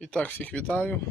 І так, всіх вітаю.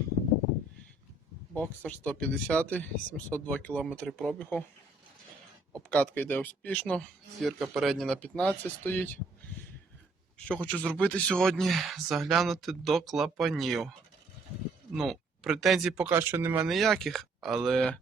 Боксер 150, 702 км пробігу. Обкатка йде успішно. Зірка передня на 15 стоїть. Що хочу зробити сьогодні? Заглянути до клапанів. Ну, претензій поки що немає ніяких, але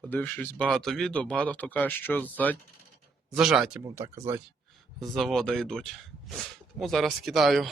подивившись багато відео, багато хто каже, що за... зажаті, будемо так казати, з завода йдуть. Тому зараз скидаю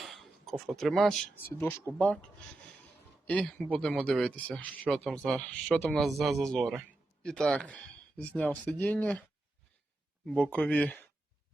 кофротримач, сідушку бак. І будемо дивитися, що там за що там у нас за зазори. І так, зняв сидіння, бокові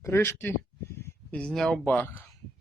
кришки і зняв бак.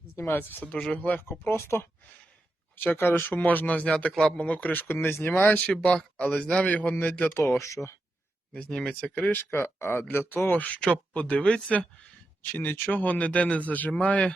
Знімається все дуже легко, просто. Хоча кажу, що можна зняти клапану кришку, не знімаючи бак, але зняв його не для того, що не зніметься кришка, а для того, щоб подивитися, чи нічого ніде не зажимає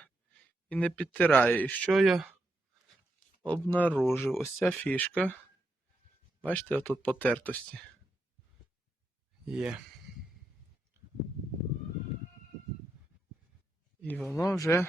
і не підтирає. І що я обнаружив? Ось ця фішка. Бачите, тут потертості. Є. І воно вже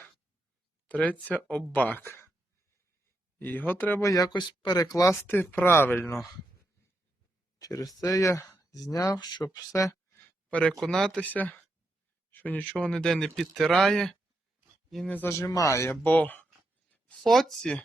треться об бак. І його треба якось перекласти правильно. Через це я зняв, щоб все переконатися, що нічого ніде не підтирає і не зажимає, бо в соці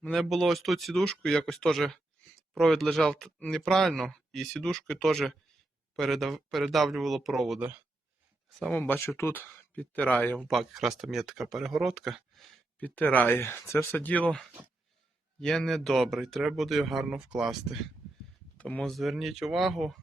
мене було ось тут сідушкою, якось теж провід лежав неправильно, і сідушкою теж передав, передавлювало провода. Само бачу, тут підтирає в бак, якраз там є така перегородка, підтирає. Це все діло є недобре, і треба буде його гарно вкласти. Тому зверніть увагу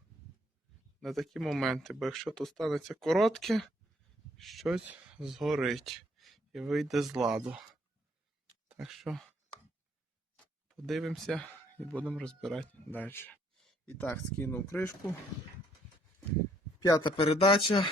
на такі моменти, бо якщо тут станеться коротке, щось згорить і вийде з ладу. Так що подивимося і будемо розбирати далі. І так, скинув кришку. П'ята передача.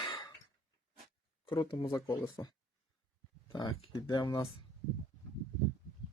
Крутимо за колесо. Так, іде в нас.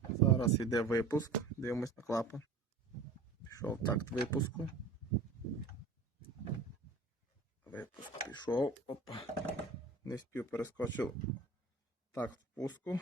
Зараз іде випуск. Дивимось на клапан. Пішов такт випуску. Випуск пішов. Опа. Не спів перескочив такт впуску.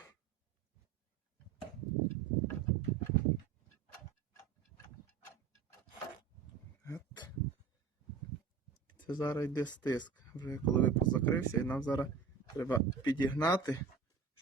От. Це зараз йде стиск. Вже коли випуск закрився, і нам зараз треба підігнати,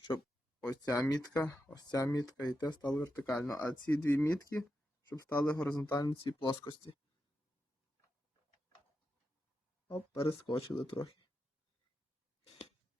щоб ось ця мітка, ось ця мітка і те стало вертикально. А ці дві мітки, щоб стали горизонтально цій плоскості. Оп, перескочили трохи.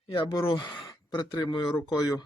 Я беру, притримую рукою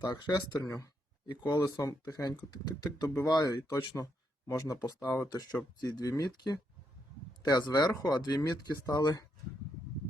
так, шестерню і колесом тихенько тик-тик-тик добиваю і точно можна поставити, щоб ці дві мітки те зверху, а дві мітки стали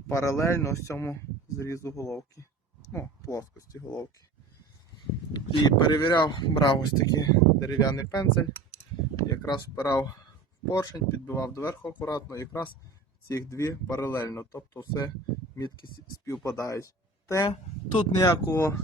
паралельно ось цьому зрізу головки. Ну, плоскості головки. І перевіряв, брав ось такий дерев'яний пензель, якраз впирав в поршень, підбивав доверху акуратно, якраз цих дві паралельно. Тобто все мітки співпадають. Те тут ніякого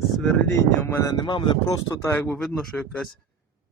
сверління в мене немає, мене просто так якби видно, що якась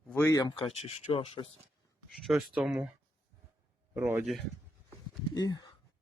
виямка чи що, щось, щось в тому роді. І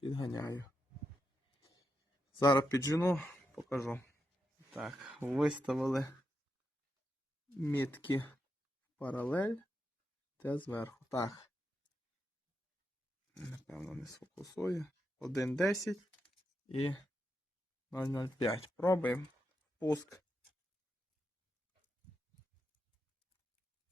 підганяю. Зараз піджену, покажу. Так, виставили мітки паралель, те зверху. Так. Напевно, не сфокусує. 1.10 і 0.05. Пробуємо. Пуск.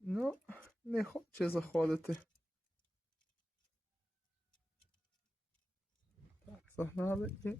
Ну, не хоче заходити. Так, загнали і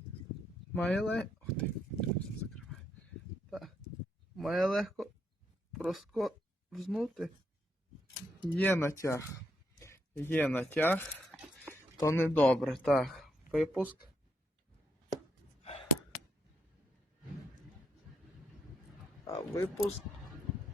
має легко. Ух ти, все закриває. Так. Має легко проскользнути. Є натяг. Є натяг. То не добре. Так, випуск. А випуск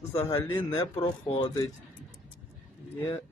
взагалі не проходить. Є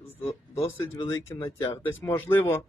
досить великий натяг. Десь можливо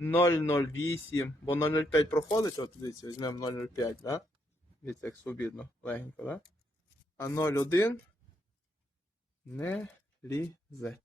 0,08, бо 0,05 проходить, от дивіться, візьмемо 0,05, да? Дивіться, як свобідно, легенько, да? А 0,1 не лізе.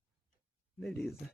Не лізе.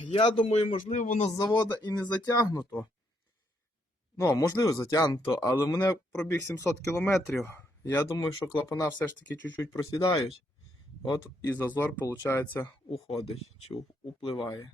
Я думаю, можливо, воно з завода і не затягнуто. Ну, можливо, затягнуто, але мене пробіг 700 кілометрів. Я думаю, що клапана все ж таки чуть-чуть просідають. От і зазор, виходить, уходить чи у- upливає.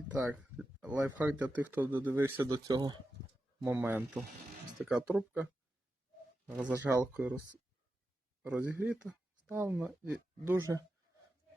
І так, лайфхак для тих, хто додивився до цього моменту. Ось така трубка зажгалкою роз... розігріта, ставлена і дуже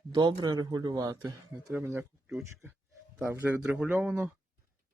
добре регулювати. Не треба ніякого ключика. Так, вже відрегульовано.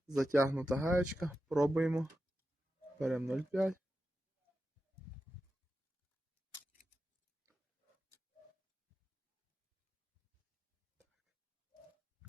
Затягнута гаєчка. Пробуємо. Беремо 0,5.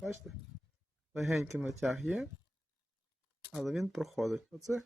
Бачите? Легенький натяг є, але він проходить. Оце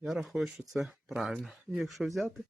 я рахую, що це правильно. І якщо взяти,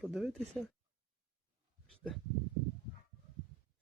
подивитися, бачите,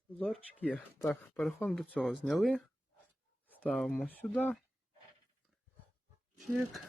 Узорчик є. Так, переходимо до цього. Зняли. Ставимо сюди. Чик.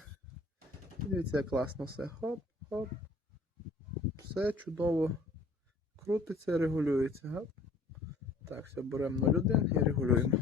Дивіться, як класно все. Хоп, хоп. Все чудово. Крутиться регулюється. Гоп. Так, все, беремо 0,1 і регулюємо.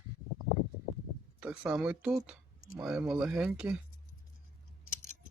Так само і тут маємо легенький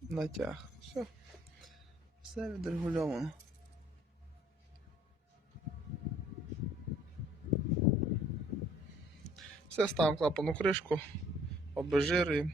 натяг. Все. Все відрегульовано. Все, ставимо клапану кришку, обезжирюємо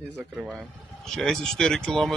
і закриваємо. 64 км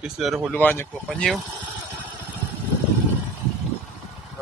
після регулювання клапанів.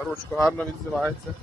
Ручка гарно відзивається.